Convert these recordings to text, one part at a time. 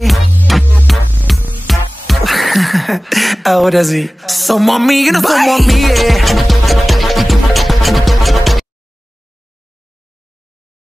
Ahora sí. Somos amigos, no somos amigos.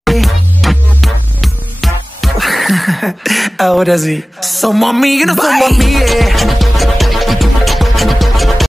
Ahora sí. Somos amigos, no somos amigos.